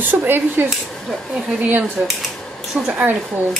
soep eventjes de ingrediënten. Zoete aardappel.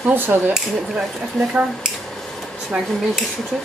Knolselderij. Dit ruikt echt lekker. Smaakt een beetje zoetig.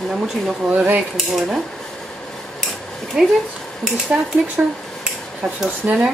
En dan moet hij nog wel rekend worden. Ik weet het, met de staafmixer gaat veel sneller.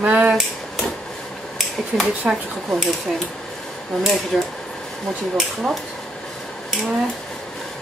Maar ik vind dit vaak wel heel fijn. Dan even er, wordt hij wel glad. Maar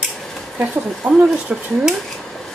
het krijgt toch een andere structuur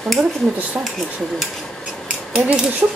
dan dat ik het met de staafmixer doe. Bij deze soep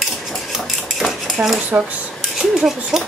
gaan we straks sinaasappelsap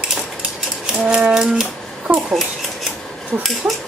en kokos toevoegen.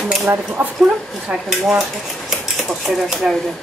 En dan laat ik hem afkoelen. Dan ga ik hem morgen pas verder kruiden.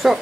Zo.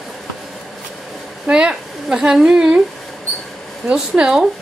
Nou ja, we gaan nu heel snel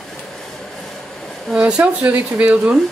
hetzelfde ritueel doen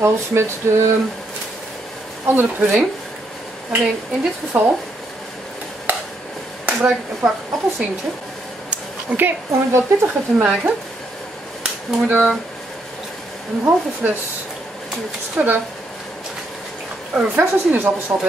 als met de andere pudding. Alleen in dit geval gebruik ik een pak appelsientje. Oké, om het wat pittiger te maken, doen we er een halve fles even schudden verse sinaasappelsap.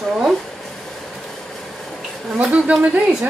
Zo. En wat doe ik dan met deze?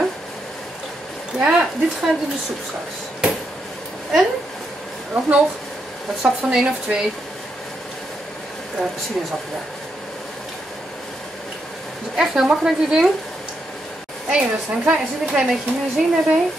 Ja, dit gaat in de soep straks. En ook nog het sap van één of twee uh, sinaasappelen. Is echt heel makkelijk dit ding. En er, zijn klein, er zit een klein beetje zin bij.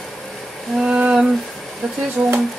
Um, dat is om een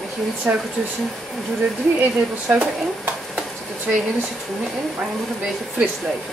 beetje rietsuiker tussen. Ik doe er drie eetlepels suiker in. Er zitten twee hele citroenen in, maar je moet een beetje fris blijven.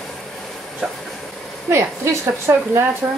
Zo. Nou ja, fris gaat suiker later.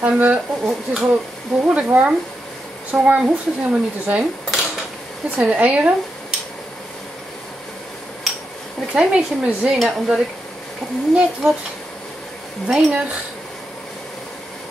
Gaan we, oh, oh, het is wel behoorlijk warm. Zo warm hoeft het helemaal niet te zijn. Dit zijn de eieren. En een klein beetje maizena, omdat ik, ik heb net wat weinig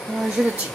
uh, gelatine.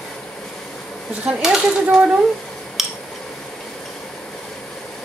Dus we gaan eerst even door doen.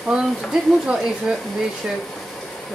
Want dit moet wel even een beetje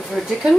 verdikken.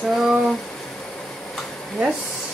Zo. Yes.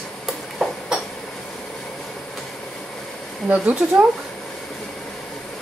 En dat doet het ook.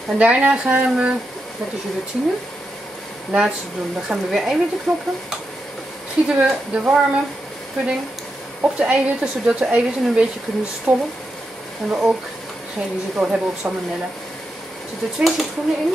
En daarna gaan we met de gelatine laatste doen. Dan gaan we weer eiwitten kloppen. Gieten we de warme pudding op de eiwitten, zodat de eiwitten een beetje kunnen stollen. En we ook geen risico hebben op salmonella. Er zitten twee citroenen in.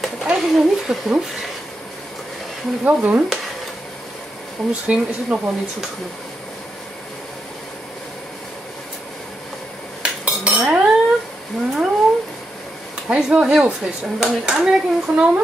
Ik heb eigenlijk nog niet geproefd. Moet ik wel doen. Want misschien is het nog wel niet zoet genoeg. Nou, hij is wel heel fris. En dan in aanmerking genomen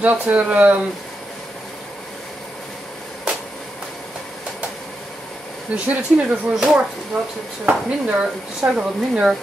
dat er um, de gelatine ervoor zorgt dat het eh, minder, de suiker wat minder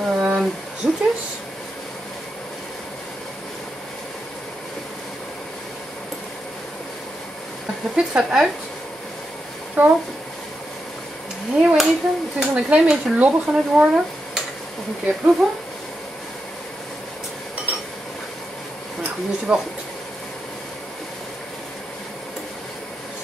uh, zoet is. De pit gaat uit. Zo. Heel even. Het is dan een klein beetje lobbig aan het worden. Een keer proeven. Nou, nu is hij wel goed.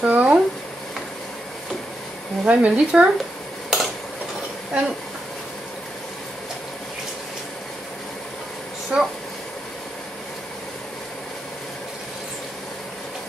Zo. Ruim een liter. En zo.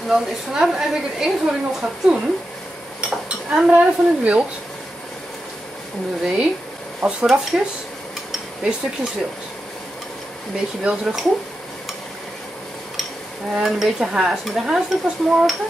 En dan is vanavond eigenlijk het enige wat ik nog ga doen. Het aanbraden van het wild. Van de wee. Als voorafjes. Twee stukjes wild. Een beetje wildere goed. En een beetje haas. Maar de haas doe pas morgen.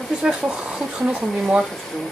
Het is echt wel goed genoeg om die morgen te doen.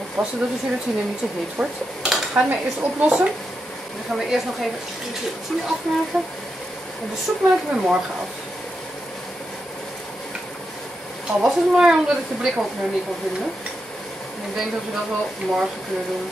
Oppassen dat de gelatine niet te heet wordt. Ik ga het maar eerst oplossen. Dan gaan we eerst nog even de gelatine afmaken. En de soep maken we morgen af. Al was het maar omdat ik de blik ook nog niet kon vinden. En ik denk dat we dat wel morgen kunnen doen.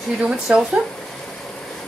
Dus hier doen we hetzelfde.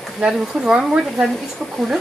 Ik laat hem goed warm worden. Ik laat hem iets bekoelen.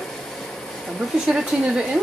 Dan doe ik de gelatine erin.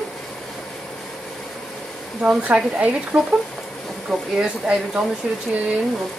Dan ga ik het eiwit kloppen klop eerst het eiwit, dan de gelatine erin. Want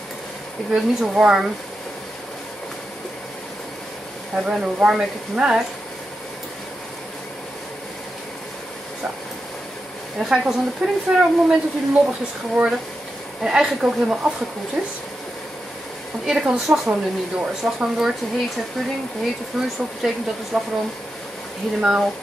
ik wil het niet zo warm hebben. En hoe warm ik het maak. Zo. En dan ga ik pas aan de pudding verder op het moment dat hij lobbig is geworden. En eigenlijk ook helemaal afgekoeld is. Want eerder kan de slagroom er niet door. De slagroom door te hete pudding, de hete vloeistof, betekent dat de slagroom helemaal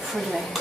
verdwijnt.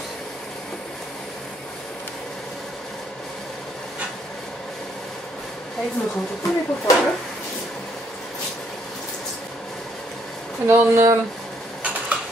Even een grote pudding pakken. En dan ehm,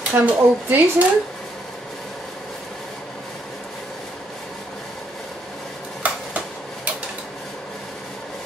gaan we ook deze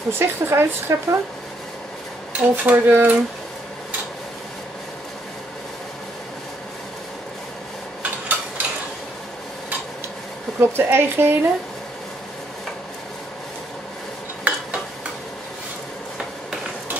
voorzichtig uitscheppen over de geklopte eigenen.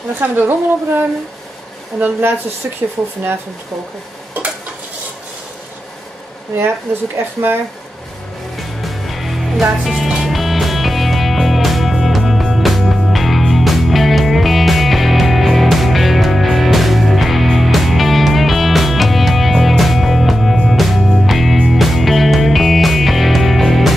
En dan gaan we de rommel opruimen. En dan het laatste stukje voor vanavond koken. Ja, dat is ook echt maar het laatste stukje.